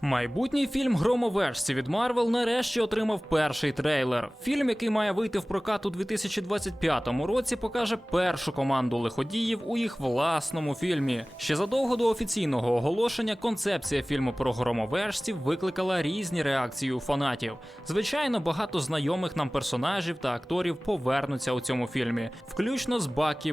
Майбутній фільм Громовержці від Марвел нарешті отримав перший трейлер. Фільм, який має вийти в прокат у 2025 році, покаже першу команду лиходіїв у їх власному фільмі. Ще задовго до офіційного оголошення концепція фільму про громовержців викликала різні реакції у фанатів. Звичайно, багато знайомих нам персонажів та акторів повернуться у цьому фільмі, включно з Бакі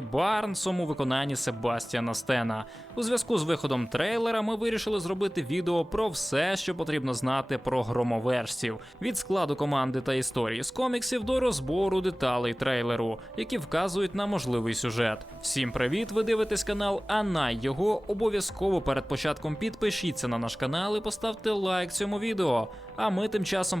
Барнсом у виконанні Себастьяна Стена. У зв'язку з виходом трейлера ми вирішили зробити відео про все, що потрібно знати про громовержців, від складу команди та історії з коміксів до розбору деталей трейлеру, які вказують на можливий сюжет. Всім привіт! Ви дивитесь канал Анай. Його обов'язково перед початком підпишіться на наш канал і поставте лайк цьому відео. А ми тим часом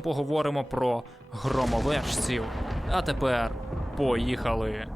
поговоримо про громовержців. А тепер поїхали!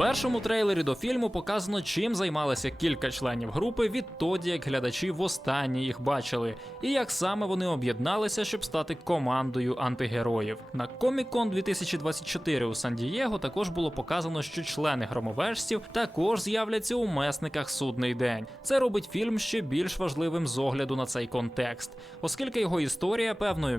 Першому трейлері до фільму показано, чим займалися кілька членів групи відтоді, як глядачі востаннє їх бачили, і як саме вони об'єдналися, щоб стати командою антигероїв. На Comic-Con 2024 у Сан-Дієго також було показано, що члени громовержців також з'являться у месниках судний день. Це робить фільм ще більш важливим з огляду на цей контекст, оскільки його історія певною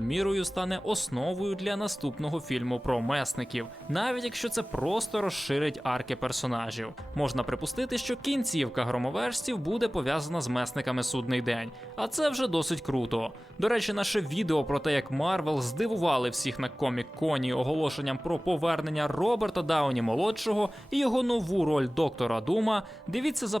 мірою стане основою для наступного фільму про месників, навіть якщо це просто розширить арки персонажів. Можна припустити, що кінцівка громовержців буде пов'язана з месниками судний день, а це вже досить круто. До речі, наше відео про те, як Марвел здивували всіх на комік-коні оголошенням про повернення Роберта Дауні молодшого і його нову роль доктора Дума. Дивіться за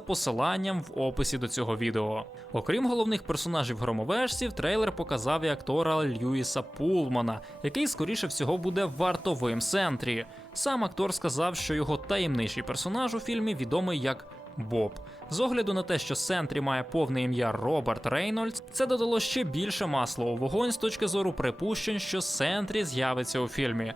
посиланням в описі до цього відео. Окрім головних персонажів громовержців, трейлер показав і актора Льюіса Пулмана, який скоріше всього буде вартовим Сентрі. Сам актор сказав, що його таємничий персонаж у фільмі відомий як Боб. З огляду на те, що Сентрі має повне ім'я Роберт Рейнольдс, це додало ще більше масла у вогонь з точки зору припущень, що Сентрі з'явиться у фільмі.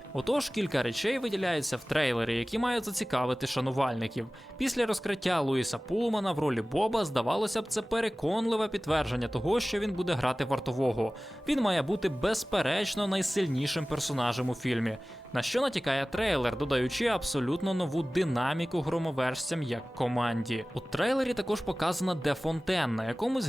Отож, кілька речей виділяються в трейлері, які мають зацікавити шанувальників. Після розкриття Луїса Пулмана в ролі Боба здавалося б, це переконливе підтвердження того, що він буде грати вартового. Він має бути безперечно найсильнішим персонажем у фільмі. На що натякає трейлер, додаючи абсолютно нову динаміку громовержцям як команді. У трейлері також показана Де Фонтен на якомусь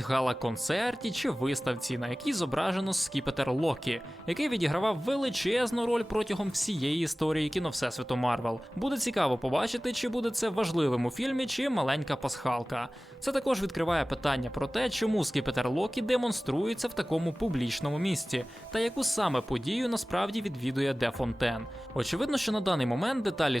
гала-концерті чи виставці, на якій зображено Скіпетер Локі, який відігравав величезну роль протягом всієї історії кіно Всесвіту Марвел. Буде цікаво побачити, чи буде це важливим у фільмі, чи маленька пасхалка. Це також відкриває питання про те, чому Скіпетер Локі демонструється в такому публічному місці, та яку саме подію насправді відвідує Де Фонтен. Очевидно, що на даний момент деталі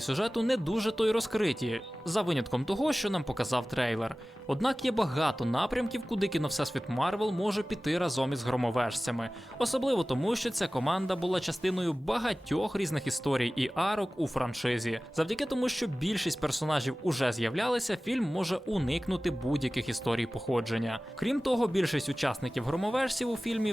сюжету не дуже то й розкриті, за винятком того, що нам показав трейлер. Однак є багато напрямків, куди кіно Всесвіт Марвел може піти разом із громовержцями, особливо тому, що ця команда була частиною багатьох різних історій і арок у франшизі. Завдяки тому, що більшість персонажів уже з'являлися, фільм може уникнути будь-яких історій походження. Крім того, більшість учасників громовержців у фільмі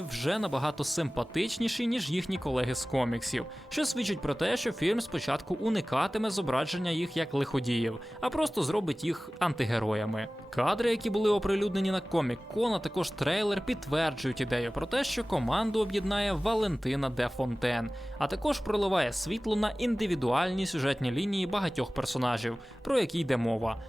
вже набагато симпатичніші, ніж їхні колеги з коміксів, що свідчить про те, що фільм спочатку уникатиме зображення їх як лиходіїв, а просто зробить їх антигероями. Кадри, які були оприлюднені на Комік-Кон, а також трейлер, підтверджують ідею про те, що команду об'єднає Валентина Де Фонтен, а також проливає світло на індивідуальні сюжетні лінії багатьох персонажів, про які йде мова.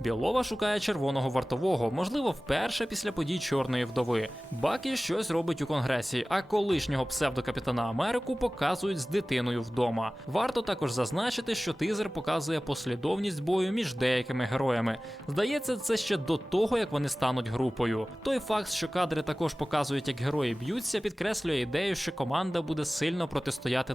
Білова шукає червоного вартового, можливо, вперше після подій Чорної вдови. Бакі щось робить у конгресі, а колишнього псевдокапітана Америку показують з дитиною вдома. Варто також зазначити, що тизер показує послідовність бою між деякими героями. Здається, це ще до того, як вони стануть групою. Той факт, що кадри також показують, як герої б'ються, підкреслює ідею, що команда буде сильно протистояти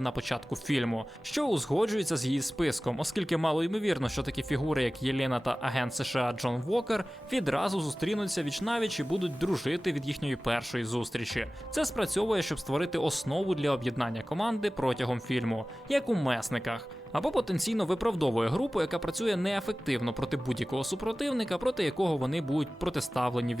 на початку фільму, що узгоджується з її списком, оскільки мало ймовірно, що такі фігури, як Єлена та агент США Джон Вокер відразу зустрінуться вічнавіч і будуть дружити від їхньої першої зустрічі. Це спрацьовує, щоб створити основу для об'єднання команди протягом фільму, як у месниках. Або потенційно виправдовує групу, яка працює неефективно проти будь-якого супротивника, проти якого вони будуть протиставлені в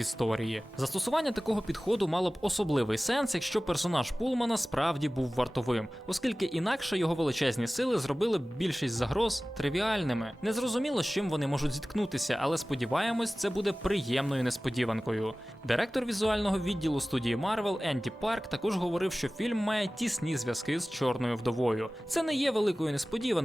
історії. Застосування такого підходу мало б особливий сенс, якщо персонаж Пулмана справді був вартовим, оскільки інакше його величезні сили зробили б більшість загроз тривіальними. Незрозуміло, з чим вони можуть зіткнутися, але сподіваємось, це буде приємною несподіванкою. Директор візуального відділу студії Marvel Енді Парк також говорив, що фільм має тісні зв'язки з чорною вдовою. Це не є великою несподіванкою,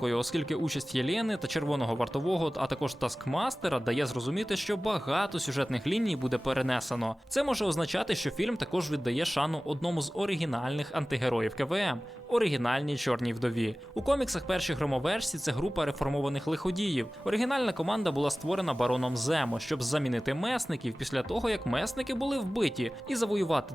оскільки участь Єлени та червоного вартового, а також Таскмастера дає зрозуміти, що багато сюжетних ліній буде перенесено. Це може означати, що фільм також віддає шану одному з оригінальних антигероїв КВМ оригінальній чорній вдові. У коміксах перші громоверсі це група реформованих лиходіїв. Оригінальна команда була створена бароном Земо, щоб замінити месників після того, як месники були вбиті, і завоювати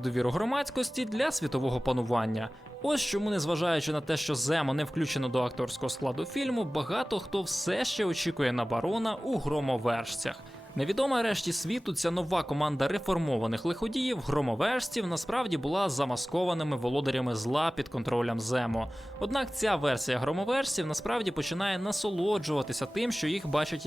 довіру громадськості для світового панування. Ось чому, незважаючи на те, що Земо не включено до акторського складу фільму, багато хто все ще очікує на барона у громовержцях. Невідома решті світу ця нова команда реформованих лиходіїв, громоверстів, насправді була замаскованими володарями зла під контролем Земо. Однак ця версія громоверсів насправді починає насолоджуватися тим, що їх бачать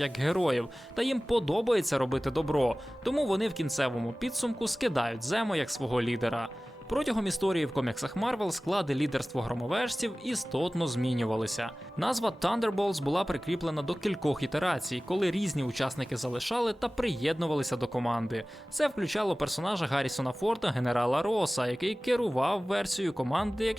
як героїв, та їм подобається робити добро, тому вони в кінцевому підсумку скидають Земо як свого лідера. Протягом історії в коміксах Marvel склади лідерства громоверсів істотно змінювалися. Назва Thunderbolts була прикріплена до кількох ітерацій, коли різні учасники залишали та приєднувалися до команди. Це включало персонажа Гаррісона Форда, генерала Роса, який керував версією команди як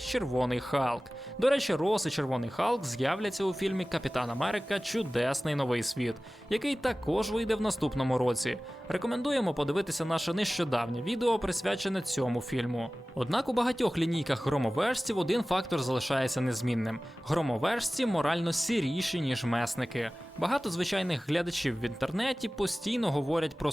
Червоний Халк. До речі, Рос і Червоний Халк з'являться у фільмі Капітан Америка Чудесний новий світ, який також вийде в наступному році. Рекомендуємо подивитися наше нещодавнє відео, присвячене цьому фільму. Однак у багатьох лінійках громоверстів один фактор залишається незмінним: громовержці морально сіріші, ніж месники. Багато звичайних глядачів в інтернеті постійно говорять про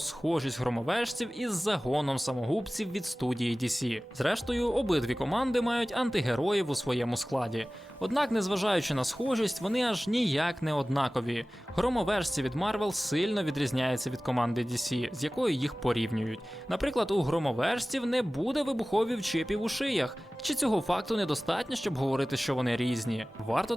схожість громоверстів із загоном самогубців від студії DC. Зрештою, обидві команди мають антигероїв у своєму складі. Однак, незважаючи на схожість, вони аж ніяк не однакові. Громоверсті від Marvel сильно відрізняються від команди DC, з якою їх порівнюють. Наприклад, у громоверстів не буде вибухових чипів у шиях. Чи цього факту недостатньо, щоб говорити, що вони різні? Варто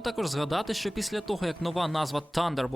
також згадати, що після того, як нова назва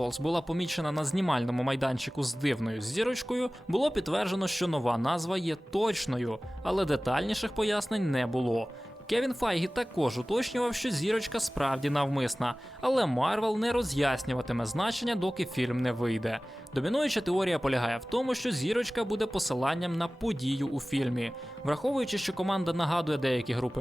Thunderbolts була помічена на знімальному майданчику з дивною зірочкою, було підтверджено, що нова назва є точною, але детальніших пояснень не було. Кевін Файгі також уточнював, що зірочка справді навмисна, але Марвел не роз'яснюватиме значення, доки фільм не вийде. Домінуюча теорія полягає в тому, що зірочка буде посиланням на подію у фільмі. Враховуючи, що команда нагадує деякі групи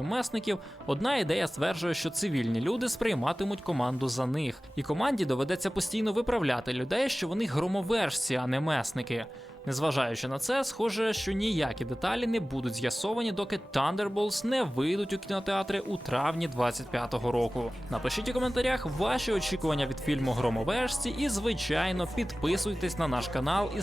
месників, одна ідея стверджує, що цивільні люди сприйматимуть команду за них, і команді доведеться постійно виправляти людей, що вони громоверсі, а не месники. Незважаючи на це, схоже, що ніякі деталі не будуть з'ясовані, доки Thunderbolts не вийдуть у кінотеатри у травні 25-го року. Напишіть у коментарях ваші очікування від фільму Громоверсі і, звичайно, підписуйтесь на наш канал і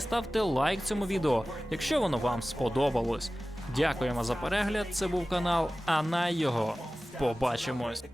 ставте лайк цьому відео, якщо воно вам сподобалось. Дякуємо за перегляд. Це був канал, а на його побачимось.